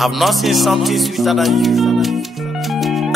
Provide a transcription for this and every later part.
I've not seen something sweeter than you.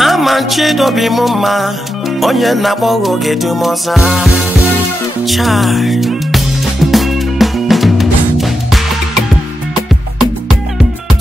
Amanchidobi m mma onye na-akpọ oge dum ọza chai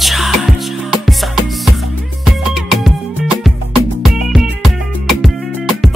chai sa-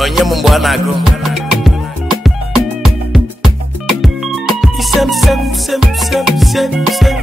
onye m mgbe ọ na-agụ isem sem sem sem sem sem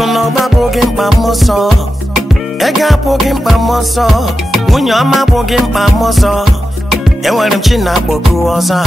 akụ na ụba abụghị mkpa m ọsọ ego abụghị mkpa m ọsọ nwunye ọma abụghị mkpa m ọsọ enwere m chi na akpọku ọzọ.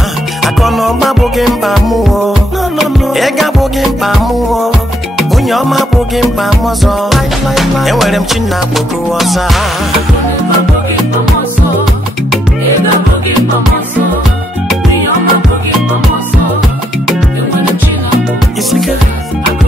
Akụ na ụba abụghị mkpa m o. Ego abụghị mkpa m o. Nwunye ọma abụghị mkpa m ọzọ enwere m chi na akpọku ọzọ. Iseke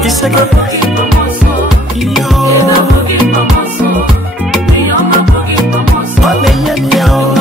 iseke yo ọ na-enye m ya o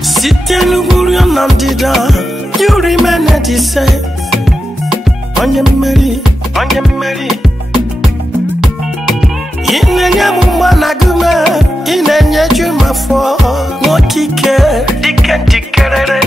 site n'ugwuru na ndịda you remain the same onye mmeri onye mmeri ị na-enye m mgba na gụme ị na-enye ju m afọ nwoke ike dike dikerere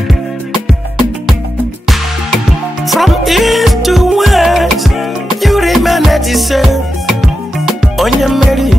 same onye mmeri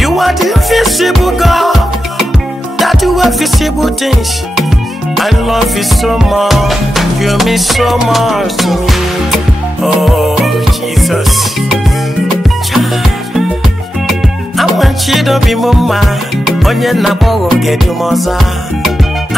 You are the invisible God that do invisible things. I love you so much. You mean so much to me. Oh, Jesus. Amanchidobi m mma onye na-akpọ oge dum ọza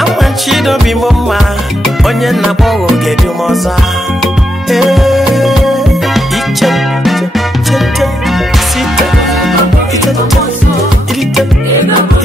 Amanchidobi m mma onye na-akpọ oge dum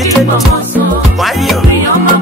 Iteno Wayo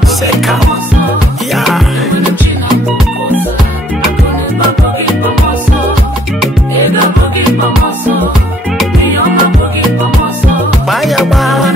Seka Yeah. Baya ba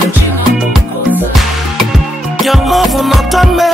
Yamovu natame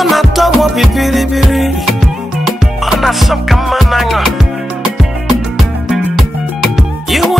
Anatomo bibiribiri Anasomka mananga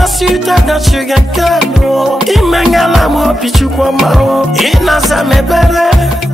asitadachiga kano imengala mwapichukwa mao. Inazamebere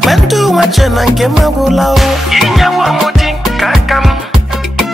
mentu wache nange magulao inyawa mudin kakam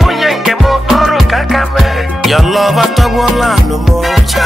unyenge mu oru kakame your love numocha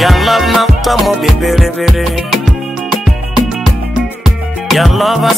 your natamo biberibiri your love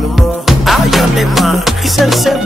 numo ayolema iseliselu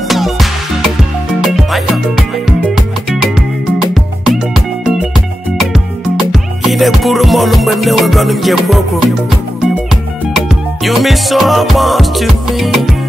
you mean so much to me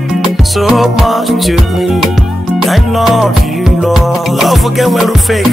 so much to me. I love you Lord. Love again when you fake.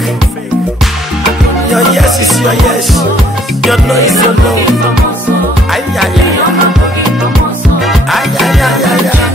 Your yes is your yes. Your no is your no. Ay ay ay. Ay ay ay ay ay.